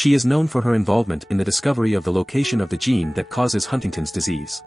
She is known for her involvement in the discovery of the location of the gene that causes Huntington's disease.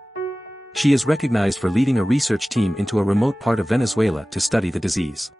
She is recognized for leading a research team into a remote part of Venezuela to study the disease.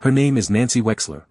Her name is Nancy Wexler.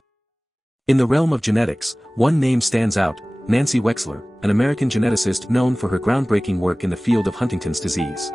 In the realm of genetics, one name stands out, Nancy Wexler, an American geneticist known for her groundbreaking work in the field of Huntington's disease.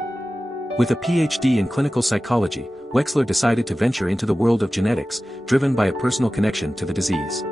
With a PhD in clinical psychology, Wexler decided to venture into the world of genetics, driven by a personal connection to the disease.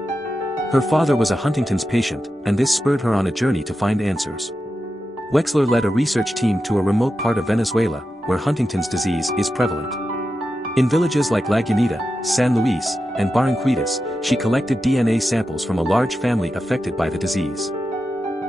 Her father was a Huntington's patient, and this spurred her on a journey to find answers. Wexler led a research team to a remote part of Venezuela, where Huntington's disease is prevalent. In villages like Laguneta, San Luis, and Barranquitas, she collected DNA samples from a large family affected by the disease.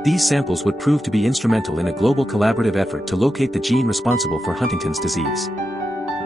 These samples would prove to be instrumental in a global collaborative effort to locate the gene responsible for Huntington's disease.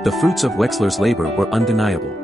The fruits of Wexler's labor were undeniable.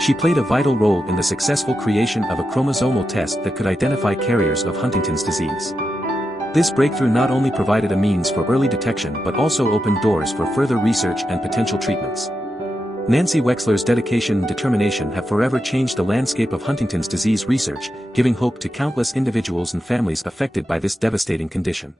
She played a vital role in the successful creation of a chromosomal test that could identify carriers of Huntington's disease. This breakthrough not only provided a means for early detection but also opened doors for further research and potential treatments. Nancy Wexler's dedication and determination have forever changed the landscape of Huntington's disease research, giving hope to countless individuals and families affected by this devastating condition.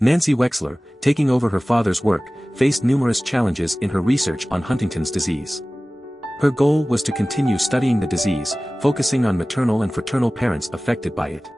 Nancy Wexler, taking over her father's work, faced numerous challenges in her research on Huntington's disease. Her goal was to continue studying the disease, focusing on maternal and fraternal parents affected by it.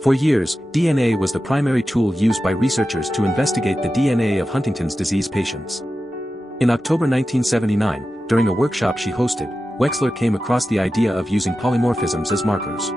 For years, DNA was the primary tool used by researchers to investigate the DNA of Huntington's disease patients. In October 1979, during a workshop she hosted, Wexler came across the idea of using polymorphisms as markers.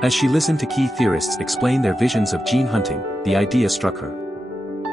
As she listened to key theorists explain their visions of gene hunting, the idea struck her.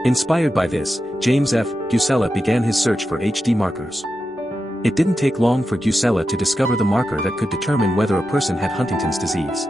Inspired by this, James F. Gusella began his search for HD markers. It didn't take long for Gusella to discover the marker that could determine whether a person had Huntington's disease.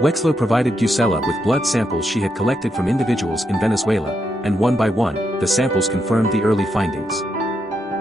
Wexler provided Gusella with blood samples she had collected from individuals in Venezuela, and one by one, the samples confirmed the early findings.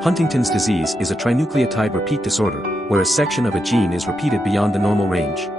Huntington's disease is a trinucleotide repeat disorder, where a section of a gene is repeated beyond the normal range.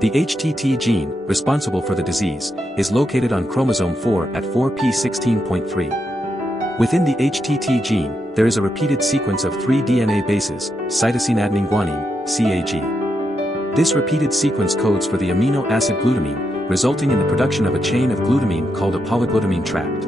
The HTT gene, responsible for the disease, is located on chromosome 4 at 4p16.3. Within the HTT gene, there is a repeated sequence of three DNA bases, cytosine adenine guanine, CAG. This repeated sequence codes for the amino acid glutamine, resulting in the production of a chain of glutamine called a polyglutamine tract.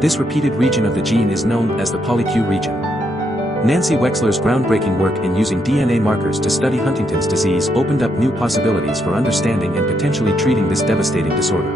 This repeated region of the gene is known as the polyQ region. Nancy Wexler's groundbreaking work in using DNA markers to study Huntington's disease opened up new possibilities for understanding and potentially treating this devastating disorder.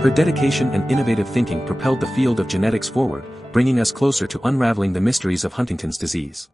Her dedication and innovative thinking propelled the field of genetics forward, bringing us closer to unraveling the mysteries of Huntington's disease.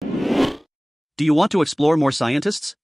Do you want to explore more scientists?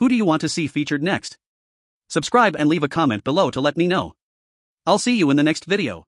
Who do you want to see featured next? Subscribe and leave a comment below to let me know. I'll see you in the next video.